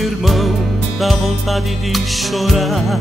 irmão, dá vontade de chorar.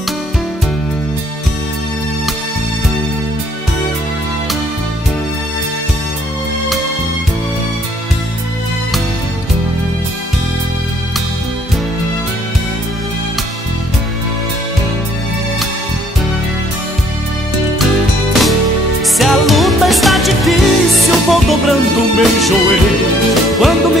Se a luta está difícil, vou dobrando meu joelho. Quando me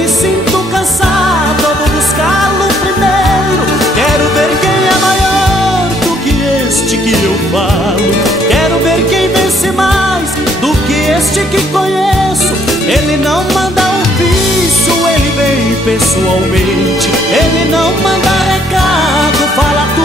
falo. Quero ver quem vence mais do que este que conheço. Ele não manda ofício, ele vem pessoalmente. Ele não manda recado, fala tudo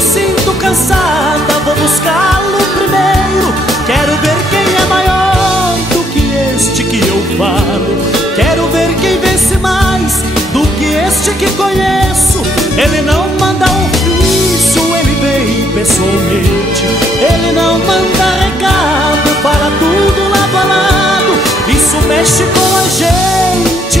vou buscá-lo primeiro. Quero ver quem é maior do que este que eu falo. Quero ver quem vence mais do que este que conheço. Ele não manda ofício, ele vem pessoalmente. Ele não manda recado, fala tudo lado a lado. Isso mexe com a gente,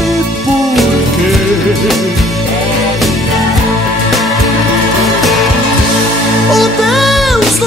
porque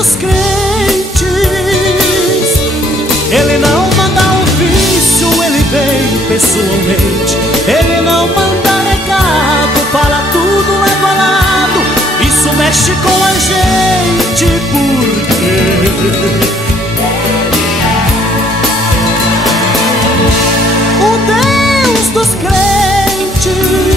dos crentes, Ele não manda ofício, Ele vem pessoalmente.